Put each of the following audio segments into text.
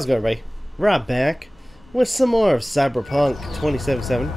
How's it going, everybody? Rob back with some more of Cyberpunk 2077.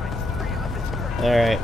Alright.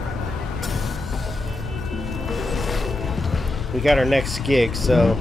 We got our next gig, so...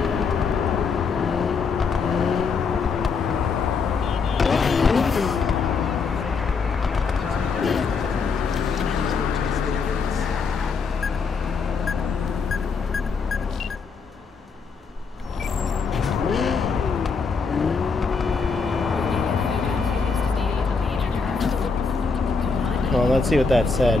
Well, let's see what that said.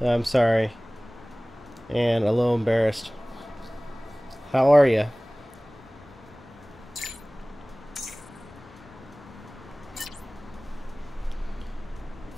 I'm sorry. And a little embarrassed. How are you?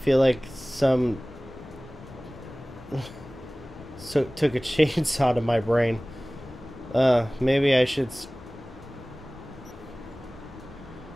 Feel like some so took a chainsaw to my brain. Uh, maybe I should.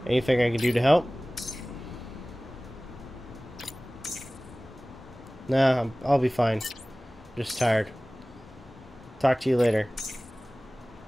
Anything I can do to help? Nah, I'll be fine. Just tired. Talk to you later.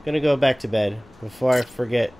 Gonna go back to bed before I forget.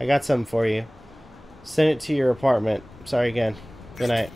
I got something for you. Send it to your apartment. Sorry again. Good night.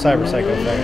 Cyber psycho thing.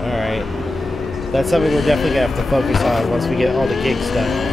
Alright. That's something we're definitely gonna have to focus on once we get all the gigs done.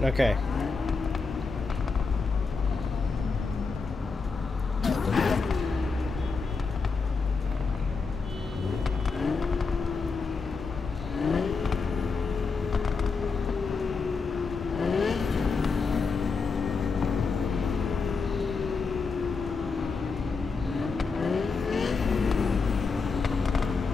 Damn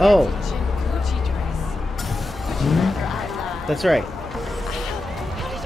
Oh. That's right.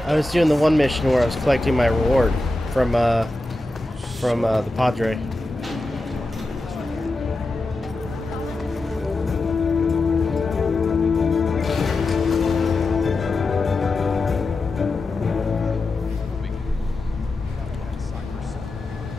I was doing the one mission where I was collecting my reward from uh from uh, the Padre.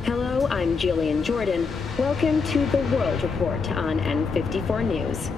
Hello, I'm Jillian Jordan. Welcome to the World Report on N54 News.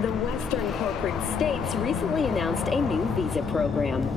The Western corporate states recently announced a new visa program.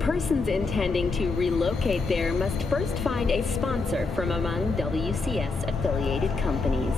Persons intending to relocate there must first find a sponsor from among WCS affiliated companies.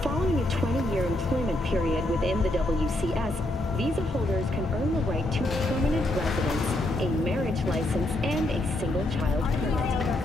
Following a 20 year employment period within the WCS, visa holders can earn the right to permanent residence, a marriage license, and a single child permit.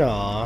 Aw.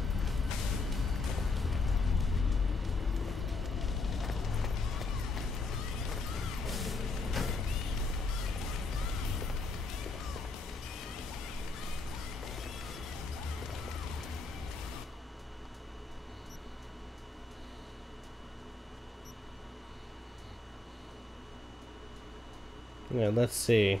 Yeah, let's see.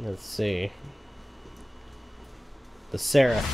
Let's see. The Sarah.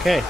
Okay.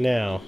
Now.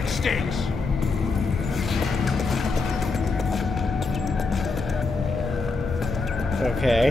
it. Okay.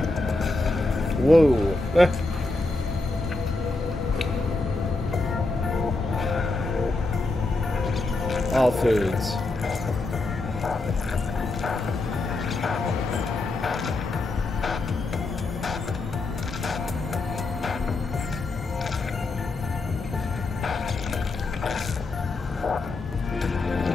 Whoa. All foods.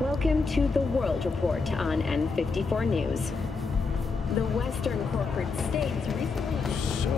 Welcome to the World Report on N54 News. The Western corporate states recently. So,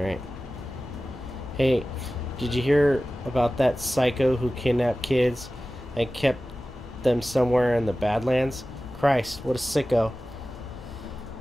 Alright. Hey, did you hear about that psycho who kidnapped kids and kept them somewhere in the Badlands? Christ, what a sicko.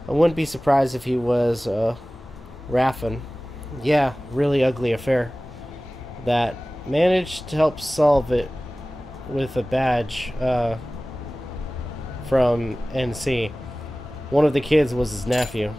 I wouldn't be surprised if he was, uh, Raffen. Yeah, really ugly affair. That managed to help solve it with a badge, uh, from NC. One of the kids was his nephew.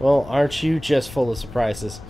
Well, aren't you just full of surprises?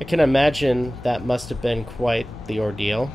I can imagine that must have been quite the ordeal.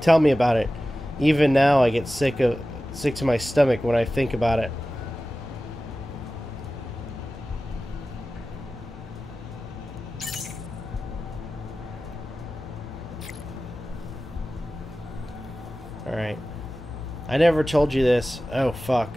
Tell me about it. Even now I get sick of sick to my stomach when I think about it. Alright. I never told you this. Oh, fuck.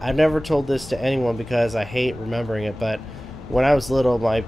I've never told this to anyone because I hate remembering it, but when I was little, my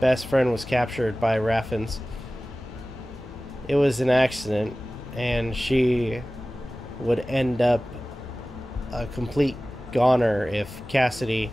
best friend was captured by Raffens. It was an accident, and she would end up a complete goner if Cassidy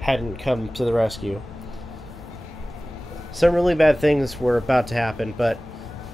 hadn't come to the rescue. Some really bad things were about to happen, but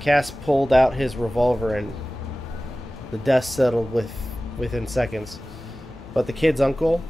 Cass pulled out his revolver and the dust settled with within seconds. But the kid's uncle,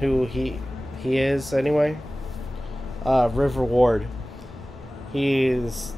who he he is anyway, uh, River Ward. He's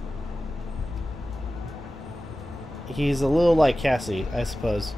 he's a little like Cassie, I suppose,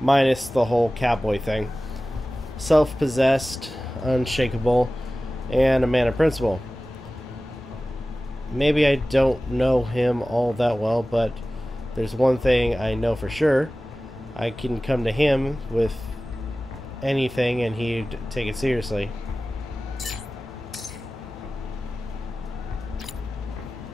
minus the whole cowboy thing. Self-possessed, unshakable, and a man of principle. Maybe I don't know him all that well, but there's one thing I know for sure. I can come to him with anything and he'd take it seriously.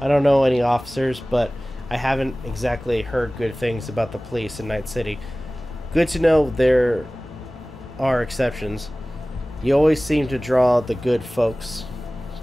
I don't know any officers, but I haven't exactly heard good things about the police in Night City. Good to know there are exceptions. You always seem to draw the good folks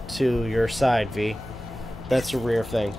to your side, V. That's a rare thing.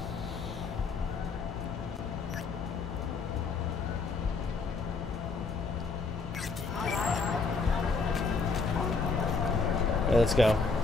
Let's go.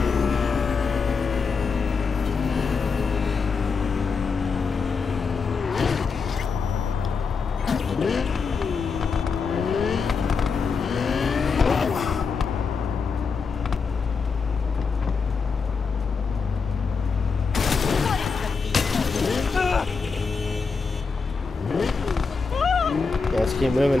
Moving.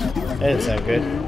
That didn't sound good.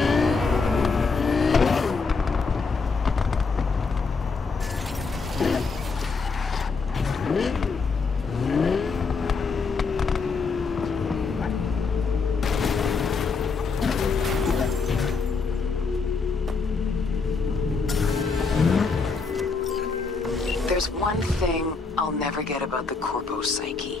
One thing I'll never get about the Corpo psyche.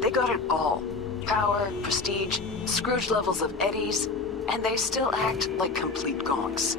They got it all. Power, prestige, Scrooge levels of eddies, and they still act like complete gonks.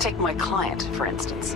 Take my client, for instance.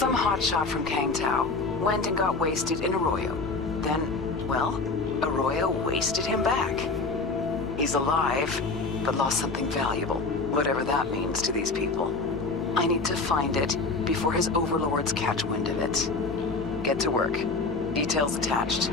Some hotshot from Kangtao went and got wasted in Arroyo. Then, well, Arroyo wasted him back. He's alive, but lost something valuable, whatever that means to these people. I need to find it before his overlords catch wind of it. Get to work. Details attached.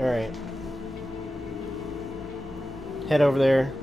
Alright. Head over there.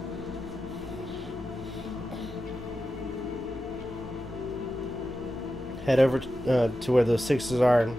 Head over uh, to where the sixes are and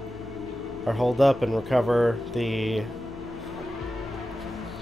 are holed up and recover the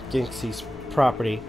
Ginxie's property.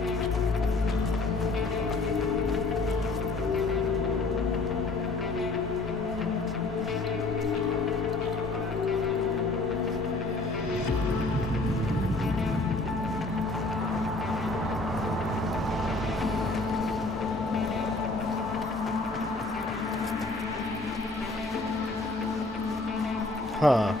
Huh.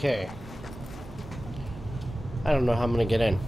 Okay. I don't know how I'm gonna get in.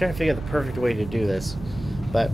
Trying to figure out the perfect way to do this. But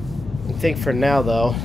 I think for now, though,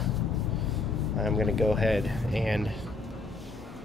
I'm going to go ahead and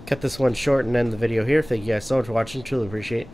cut this one short and end the video here. Thank you guys so much for watching. Truly appreciate it.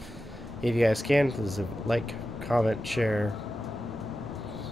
If you guys can, please like, comment, share,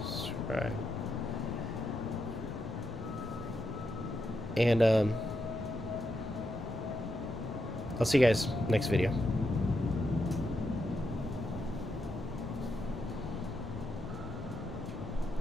subscribe. And um, I'll see you guys next video.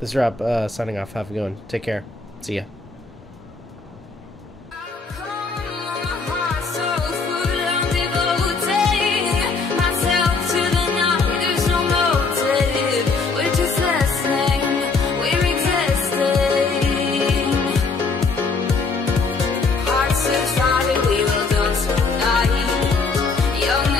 This is Rob uh, signing off. Have a good one. Take care. See ya.